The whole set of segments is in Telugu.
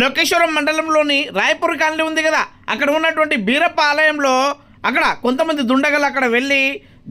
లోకేశ్వరం మండలంలోని రాయపూర్ కాలనీ ఉంది కదా. అక్కడ ఉన్నటువంటి బీరప్ప ఆలయంలో అక్కడ కొంతమంది దుండగలు అక్కడ వెళ్ళి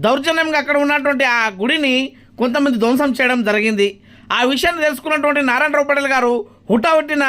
దౌర్జన్యంగా అక్కడ ఉన్నటువంటి ఆ గుడిని కొంతమంది ధ్వంసం చేయడం జరిగింది. ఆ విషయాన్ని తెలుసుకున్నటువంటి నారాయణరావు పటేల్ గారు హుటాహుట్టిన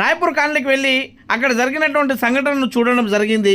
రాయపూర్ కాలనీకి వెళ్ళి అక్కడ జరిగినటువంటి సంఘటనను చూడడం జరిగింది.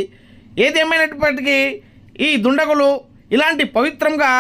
ఏదేమైనప్పటికీ ఈ దుండగులు ఇలాంటి పవిత్రంగా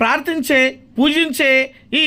ప్రార్థించే పూజించే ఈ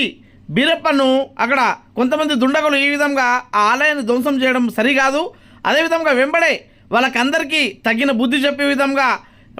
బీరప్పను అక్కడ కొంతమంది దుండగులు ఈ విధంగా ఆ ఆలయాన్ని ధ్వంసం చేయడం సరికాదు. అదేవిధంగా వెంబడే వాళ్ళకందరికీ తగిన బుద్ధి చెప్పే విధంగా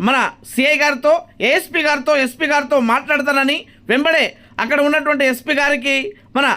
మన సిఐ గారితో ఏఎస్పీ గారితో ఎస్పీ గారితో మాట్లాడతానని వెంబడే అక్కడ ఉన్నటువంటి ఎస్పీ గారికి మన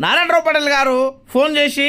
నారాయణరావు పటేల్ గారు ఫోన్ చేసి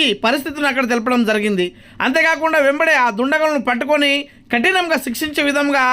ఈ పరిస్థితిని అక్కడ తెలపడం జరిగింది. అంతేకాకుండా వెంబడే ఆ దుండగులను పట్టుకొని కఠినంగా శిక్షించే విధంగా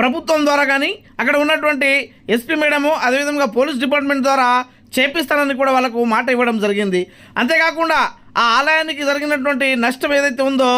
ప్రభుత్వం ద్వారా కానీ అక్కడ ఉన్నటువంటి ఎస్పీ మేడము అదేవిధంగా పోలీస్ డిపార్ట్మెంట్ ద్వారా చేపిస్తానని కూడా వాళ్ళకు మాట ఇవ్వడం జరిగింది. అంతేకాకుండా ఆ ఆలయానికి జరిగినటువంటి నష్టం ఏదైతే ఉందో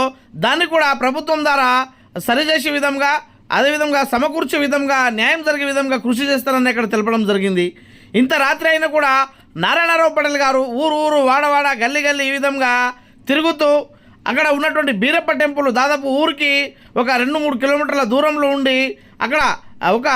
దాన్ని కూడా ప్రభుత్వం ద్వారా సరిచేసే విధంగా అదేవిధంగా సమకూర్చే విధంగా న్యాయం జరిగే విధంగా కృషి చేస్తారని అక్కడ తెలపడం జరిగింది. ఇంత రాత్రి అయినా కూడా నారాయణరావు పటేల్ గారు ఊరు ఊరు వాడవాడ గల్లి గల్లీ ఈ విధంగా తిరుగుతూ అక్కడ ఉన్నటువంటి బీరప్ప టెంపుల్ దాదాపు ఊరికి ఒక రెండు మూడు కిలోమీటర్ల దూరంలో ఉండి అక్కడ ఒక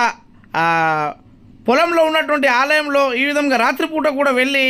పొలంలో ఉన్నటువంటి ఆలయంలో ఈ విధంగా రాత్రిపూట కూడా వెళ్ళి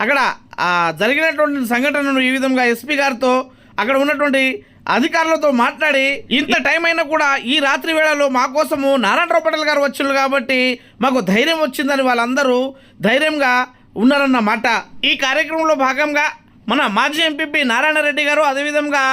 అక్కడ జరిగినటువంటి సంఘటనను ఈ విధంగా ఎస్పీ గారితో అక్కడ ఉన్నటువంటి అధికారులతో మాట్లాడి ఇంత టైం అయినా కూడా ఈ రాత్రి వేళలో మా కోసము నారాయణరావు పటేల్ గారు వచ్చారు కాబట్టి మాకు ధైర్యం వచ్చిందని వాళ్ళందరూ ధైర్యంగా ఉన్నారన్నమాట ఈ కార్యక్రమంలో భాగంగా మన మాజీ ఎంపీపీ నారాయణ రెడ్డి గారు అదేవిధంగా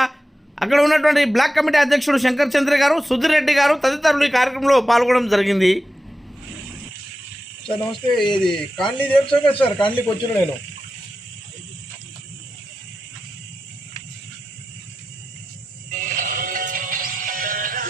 అక్కడ ఉన్నటువంటి బ్లాక్ కమిటీ అధ్యక్షుడు శంకర్ చంద్ర గారు సుధీర్ రెడ్డి గారు తదితరులు ఈ కార్యక్రమంలో పాల్గొనడం జరిగింది. సార్ నమస్తే. ఇది కాండ్లీ తెలుసా కదా సార్? కాండ్లీకి వచ్చిన నేను.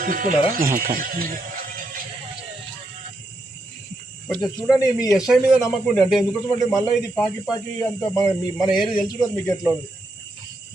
తీసుకున్నారా? కొంచెం చూడండి మీ ఎస్ఐ మీద నమ్మకం ఉండి. అంటే ఎందుకోసం అంటే మళ్ళీ ఇది పాకి పాకి అంత మన మీ మన ఏరియా తెలుసు కదా మీకు ఎట్లా ఉంది.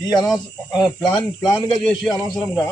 ఈ అనవస ఆ, ప్లాన్ ప్లాన్గా చేసి అనవసరంగా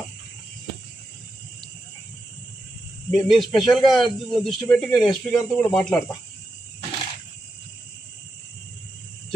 మీరు స్పెషల్గా దృష్టి పెట్టి నేను ఎస్పీ గారితో కూడా మాట్లాడతా.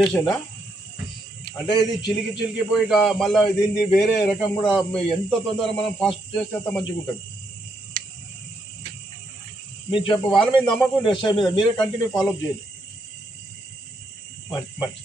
చేసిందా? అంటే ఇది చిలికి చిలికిపోయి ఇక మళ్ళీ దీన్ని వేరే రకం కూడా ఎంత తొందర మనం ఫాస్ట్ చేస్తే అంత మంచిగా ఉంటుంది. మీరు చెప్ప వాళ్ళ మీద నమ్మకం ఉంది ఎస్ఐ మీద. మీరే కంటిన్యూ ఫాలోఅప్ చేయండి. మంచి మంచి.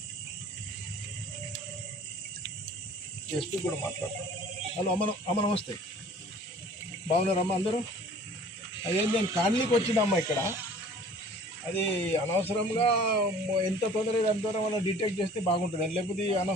ఎస్పీ కూడా మాట్లాడతాం. హలో అమ్మ అమ్మ నమస్తే. బాగున్నారమ్మ అందరూ? అదే నేను కాలనీకి వచ్చిందమ్మా ఇక్కడ. అది అనవసరంగా ఎంత తొందరగా ఎంత తొందరగా మనం డిటెక్ట్ చేస్తే బాగుంటుంది. లేకపోతే అన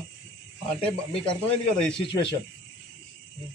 అంటే మీకు అర్థమైంది కదా ఈ సిచ్యువేషన్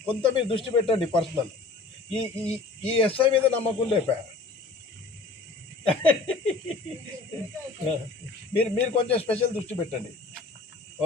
కొంత మీరు దృష్టి పెట్టండి పర్సనల్ ఈ ఈ ఈ ఎస్ఐ మీద నమ్మకం లేపా? మీరు మీరు కొంచెం స్పెషల్ దృష్టి పెట్టండి.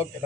ఓకే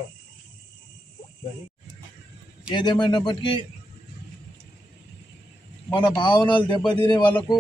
ఏదేమైనప్పటికీ మన భావనలు దెబ్బతినే వాళ్ళకు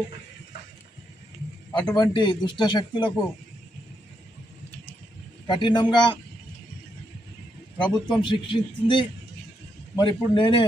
అటువంటి దుష్ట శక్తులకు కఠినంగా ప్రభుత్వం శిక్షిస్తుంది. మరి ఇప్పుడు నేనే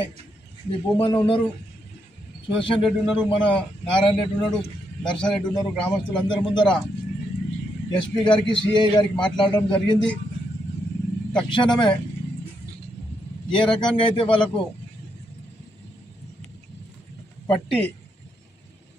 మీ భూమన్న ఉన్నారు సుదర్శన్ రెడ్డి ఉన్నారు మన నారాయణ రెడ్డి ఉన్నాడు నర్సారెడ్డి ఉన్నారు గ్రామస్తులందరి ముందర ఎస్పీ గారికి సిఐ గారికి మాట్లాడడం జరిగింది. తక్షణమే ఏ రకంగా అయితే వాళ్ళకు పట్టి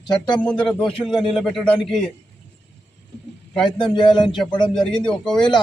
చట్టం ముందర దోషులుగా నిలబెట్టడానికి ప్రయత్నం చేయాలని చెప్పడం జరిగింది. ఒకవేళ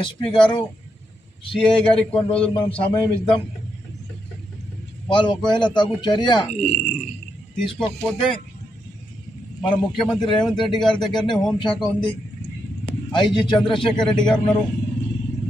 ఎస్పీ గారు సిఐ గారికి కొన్ని రోజులు మనం సమయం ఇద్దాం. వాళ్ళు ఒకవేళ తగు చర్య తీసుకోకపోతే మన ముఖ్యమంత్రి రేవంత్ రెడ్డి గారి దగ్గరనే హోంశాఖ ఉంది. ఐజీ చంద్రశేఖర్ రెడ్డి గారు ఉన్నారు.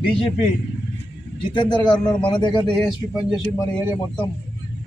డీజీపీ జితేందర్ గారు ఉన్నారు. మన దగ్గర ఏఎస్పీ పనిచేసి మన ఏరియా మొత్తం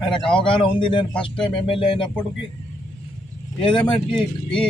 ఆయనకు అవగాహన ఉంది. నేను ఫస్ట్ టైం ఎమ్మెల్యే అయినప్పటికీ ఏదేమైనా ఈ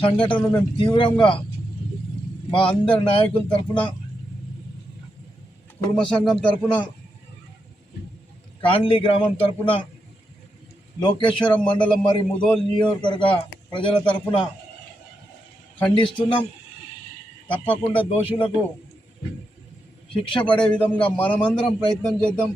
సంఘటనను మేము తీవ్రంగా మా అందరి నాయకుల తరఫున కుర్మ సంఘం తరఫున కాండ్లీ గ్రామం తరఫున లోకేశ్వరం మండలం మరి ముదోల్ నియోజకవర్గ ప్రజల తరఫున ఖండిస్తున్నాం. తప్పకుండా దోషులకు శిక్ష పడే విధంగా మనమందరం ప్రయత్నం చేద్దాం.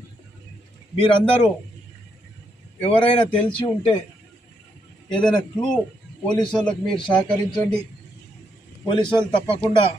మీరందరూ ఎవరైనా తెలిసి ఉంటే ఏదైనా క్లూ పోలీసు వాళ్ళకి మీరు సహకరించండి. పోలీసు వాళ్ళు తప్పకుండా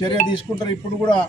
చర్య తీసుకుంటారు. ఇప్పుడు కూడా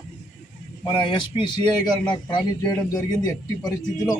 మన ఎస్పీ సిఐ గారు నాకు ప్రామిస్ చేయడం జరిగింది ఎట్టి పరిస్థితిలో.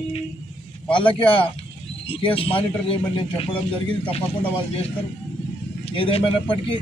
వాళ్ళకి ఆ కేసు మానిటర్ చేయమని నేను చెప్పడం జరిగింది. తప్పకుండా వాళ్ళు చేస్తారు. ఏదేమైనప్పటికీ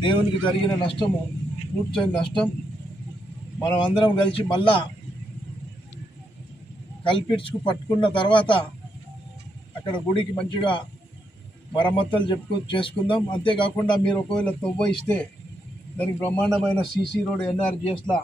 దేవునికి జరిగిన నష్టము పూర్తయిన నష్టం. మనం అందరం కలిసి మళ్ళా కల్పిట్స్కు పట్టుకున్న తర్వాత అక్కడ గుడికి మంచిగా మరమ్మతులు చెప్పుకు చేసుకుందాం. అంతేకాకుండా మీరు ఒకవేళ తొవ్వ ఇస్తే దానికి బ్రహ్మాండమైన సీసీ రోడ్ ఎన్ఆర్జిఎస్లా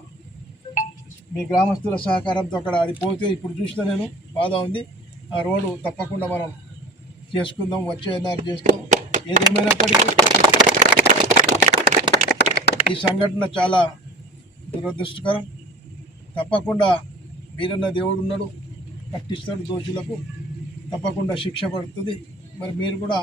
మీ గ్రామస్తుల సహకారంతో అక్కడ అది పోతే ఇప్పుడు చూసిన నేను బాధ ఉంది. ఆ రోడ్డు తప్పకుండా మనం చేసుకుందాం. వచ్చే ఎన్ఆర్జిఎస్లో ఏదేమైనప్పటికీ ఈ సంఘటన చాలా దురదృష్టకరం. తప్పకుండా వీరన్న దేవుడు ఉన్నాడు కట్టిస్తాడు దోషులకు. తప్పకుండా శిక్ష పడుతుంది. మరి మీరు కూడా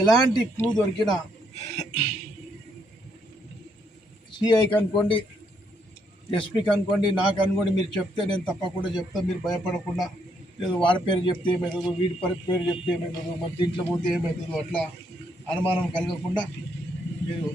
ఎలాంటి క్లూ దొరికినా సిఐకి అనుకోండి ఎస్పీకి అనుకోండి నాకు అనుకోండి మీరు చెప్తే నేను తప్పకుండా చెప్తాను మీరు భయపడకుండా లేదు వాడి పేరు చెప్తే ఏమవుతుందో వీడి పరి పేరు చెప్తే ఏమవుతుందో మరి దీంట్లో పోతే ఏమవుతుందో అట్లా అనుమానం కలగకుండా మీరు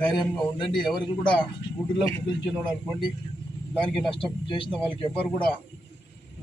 ధైర్యంగా ఉండండి. ఎవరికి కూడా గుడ్డులో పుట్టించినోడు అనుకోండి దానికి నష్టం చేసిన వాళ్ళకి ఎవ్వరు కూడా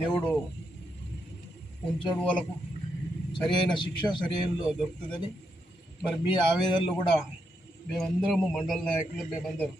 దేవుడు ఉంచడు. వాళ్ళకు సరి అయిన శిక్ష సరి అయినలో దొరుకుతుందని మరి మీ ఆవేదనలో కూడా మేమందరము మండల నాయకులు మేమందరం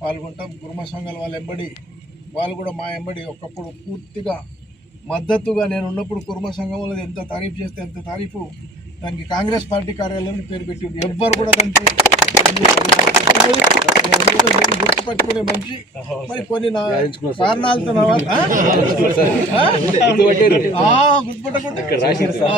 పాల్గొంటాం. కుర్మ సంఘాల వాళ్ళ ఎంబడి వాళ్ళు కూడా మా ఎంబడి ఒకప్పుడు పూర్తిగా మద్దతుగా నేను ఉన్నప్పుడు కుర్మ సంఘం వాళ్ళది ఎంత తారీఫ్ చేస్తే ఎంత తారీఫు దానికి కాంగ్రెస్ పార్టీ కార్యాలయం పేరు పెట్టింది. ఎవ్వరు కూడా దానికి గుర్తుపట్టుకునే మనిషి. మరి కొన్ని కారణాలతో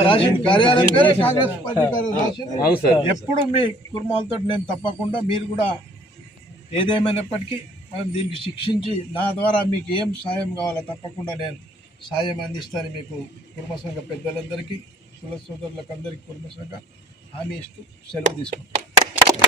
రాసింది కార్యాలయం పేరే కాంగ్రెస్ పార్టీ కార్యాలయం రాసింది. ఎప్పుడు మీ కుర్మాలతో నేను తప్పకుండా మీరు కూడా ఏదేమైనప్పటికీ మనం దీనికి శిక్షించి నా ద్వారా మీకు ఏం సాయం కావాలో తప్పకుండా నేను సాయం అందిస్తాను మీకు కుటుంబ సంఘ పెద్దలందరికీ. కుల సోదరులకు అందరికీ కుటుంబ సంఘ హామీ ఇస్తూ సెలవు తీసుకుంటాం